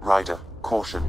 Ryder, caution.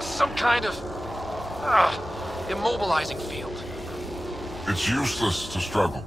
Some kind of... Uh, immobilizing field. It's useless to struggle.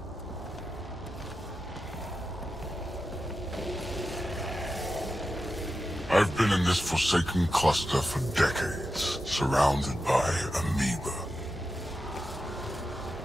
I've been in this forsaken cluster for decades, surrounded by amoeba.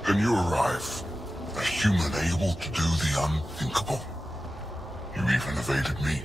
Then you arrive, a human able to do the unthinkable. You even evaded me.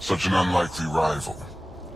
Such an unlikely rival.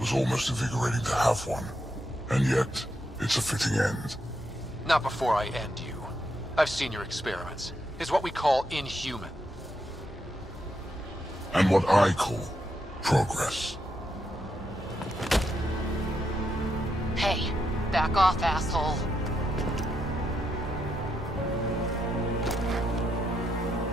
Was almost invigorating to have one. And yet, it's a fitting end. Not before I end you. I've seen your experiments. It's what we call inhuman. And what I call progress. Hey, back off, asshole.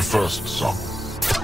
A first, son.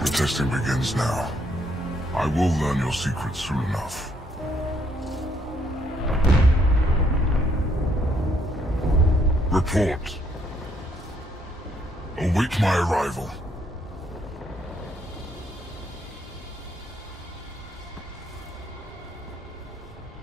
The testing begins now. I will learn your secrets soon enough. Report. Await my arrival.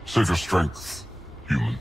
Save your strength, human.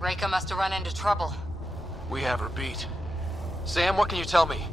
Reika must have run into trouble. We have her beat. Sam, what can you tell me?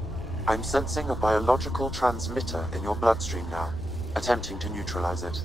I'm sensing a biological transmitter in your bloodstream now, attempting to neutralize it.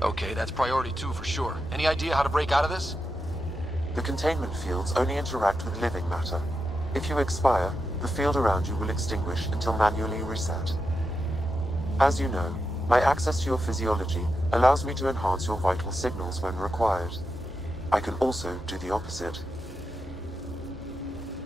Okay, that's priority two for sure. Any idea how to break out of this? The containment fields only interact with living matter. If you expire, the field around you will extinguish until manually reset. As you know, my access to your physiology allows me to enhance your vital signals when required. I can also do the opposite.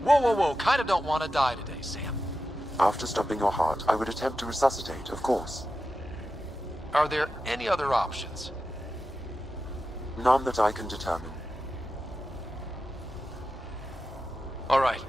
Whoa, whoa, whoa. Kinda don't want to die today, Sam. After stopping your heart, I would attempt to resuscitate, of course. Are there any other options? None that I can determine. All right.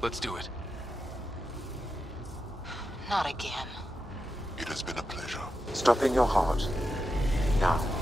Let's do it. Not again. It has been a pleasure. Stopping your heart. Now.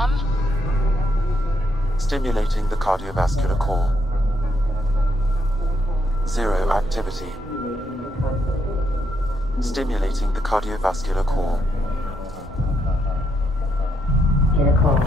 Sam? Stimulating the cardiovascular core. Zero activity. Stimulating the cardiovascular core. To the core.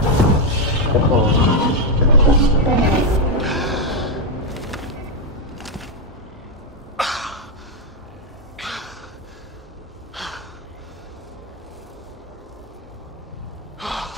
The core.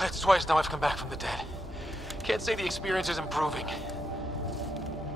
That's twice now I've come back from the dead. Can't say the experience is improving.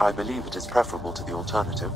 I believe it is preferable to the alternative.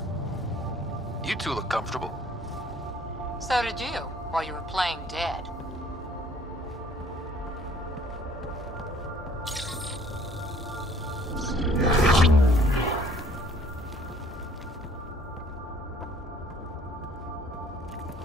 You two look comfortable. So did you, while you were playing dead.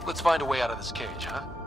Let's find a way out of this cage, huh?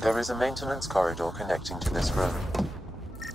There is a maintenance corridor connecting to this room.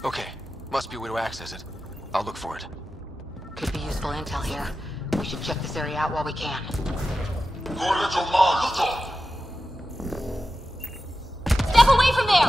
Okay. Must be a way to access it. I'll look for it. Could be useful intel here. We should check this area out while we can. Step away from there!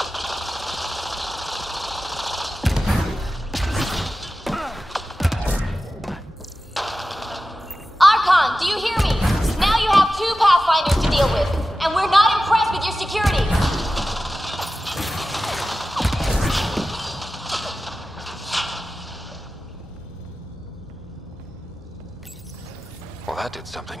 Well, that did something.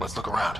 Let's look around.